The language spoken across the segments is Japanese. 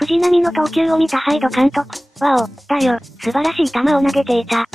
藤波の投球を見たハイド監督。わお、だよ、素晴らしい球を投げていた。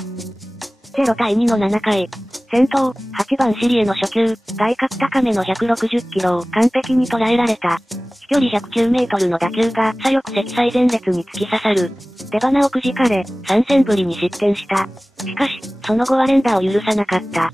0対2の7回。先頭、8番シリエの初球、外角高めの160キロを完璧に捉えられた。飛距離109メートルの打球が左翼積載前列に突き刺さる。出花をくじかれ、3戦ぶりに失点した。しかし、その後は連打を許さなかった。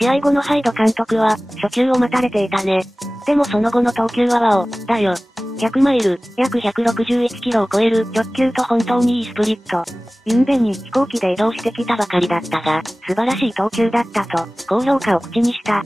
試合後のハイド監督は、初球を待たれていたね。でもその後の投球はワオ、だよ。100マイル、約161キロを超える直球と本当にいいスプリット。ゆんべに飛行機で移動してきたばかりだったが、素晴らしい投球だったと、高評価を口にした。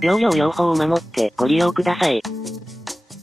両用両方を守ってご利用ください。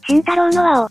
慎太郎の輪を。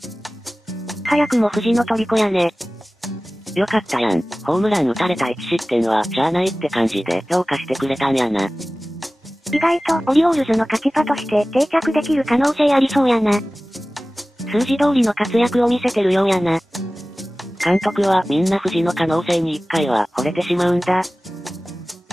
早くも藤の虜やね。よかったやん。ホームラン打たれた1失点は、しゃあないって感じで評価してくれたんやな。意外とオリオールズの勝ちパとして定着できる可能性ありそうやな。数字通りの活躍を見せてるようやな。監督はみんな藤の可能性に一回は惚れてしまうんだ。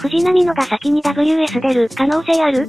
藤波のが先に WS 出る可能性ある？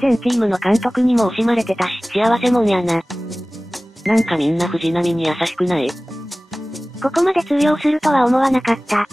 全チームの監督にも惜しまれてたし、幸せもんやな。なんかみんな藤波に優しくない？ここまで通用するとは思わなかった。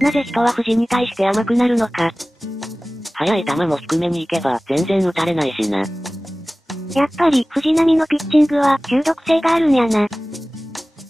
なぜ人は藤に対して甘くなるのか。速い球も低めに行けば全然打たれないしな。やっぱり藤波のピッチングは中毒性があるんやな。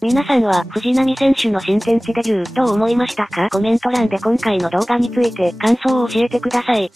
皆さんは藤波選手の新天地デビューどう思いましたか？コメント欄で今回の動画について感想を教えてください。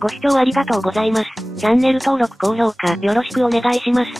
ご視聴ありがとうございます。チャンネル登録高評価よろしくお願いします。